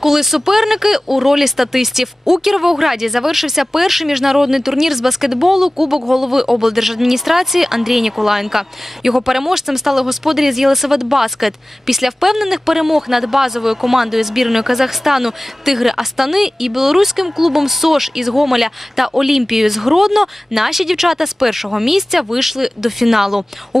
Коли суперники у ролі статистів. У Кіровограді завершився перший міжнародний турнір з баскетболу Кубок голови облдержадміністрації Андрія Ніколаєнка. Його переможцем стали господарі з Єлисаветбаскет. Після впевнених перемог над базовою командою збірної Казахстану Тигри Астани і білоруським клубом СОЖ із Гомеля та Олімпією з Гродно наші дівчата з першого місця вийшли до фіналу. У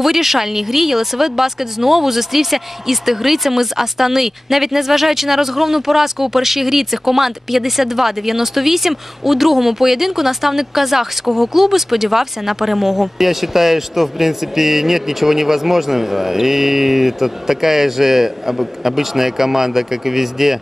вирішальній грі Єлисаветбаскет знову зустрівся із тигрицями з Астани. Навіть незважаючи на розгромну поразку у першій грі цих команд 52-98, у другому поєдинку наставник казахського клубу сподівався на перемогу. Я считаю, что в принципе нет ничего невозможного. И это такая же об- обычная команда, как и везде.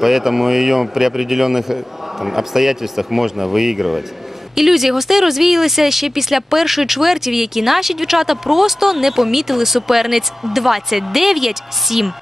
Поэтому ее при определенных э, там, обстоятельствах можно выигрывать. Ілюзії гостей розвіялися ще після першої чверті, в якій наші дівчата просто не помітили суперниць. 29-7.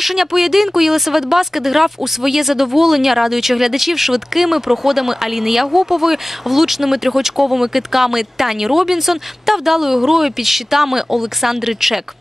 Завершення поєдинку Єлисаветбаскет грав у своє задоволення, радуючи глядачів швидкими проходами Аліни Ягопової, влучними трьохочковими китками Тані Робінсон та вдалою грою під щитами Олександри Чек.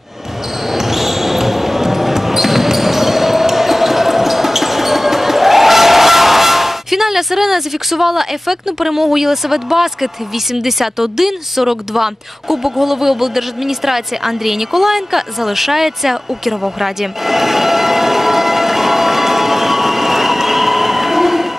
Фінальна сирена зафіксувала ефектну перемогу Єлисаветбаскет 81-42. Кубок голови облдержадміністрації Андрія Ніколаєнка залишається у Кіровограді.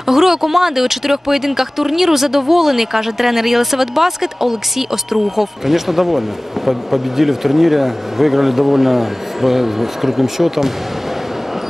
Грою команди у чотирьох поєдинках турніру задоволений, каже тренер Єлисаветбаскет Олексій Острухов. Конечно, довольны. По- Победили в турнире, выиграли довольно с с крупным счетом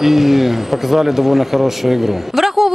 и показали довольно хорошую игру.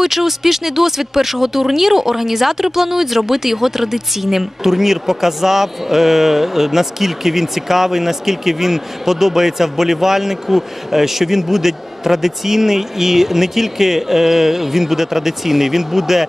Враховуючи успішний досвід першого турніру, організатори планують зробити його традиційним. Турнір показав, е, наскільки він цікавий, наскільки він подобається вболівальнику, е, що він буде традиційний і не тільки е, він буде традиційний, він буде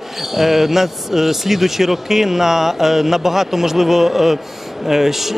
на слідучі роки на набагато можливо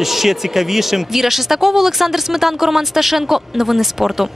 ще цікавішим. Віра Шестакова, Олександр Сметанко, Роман Сташенко. Новини спорту.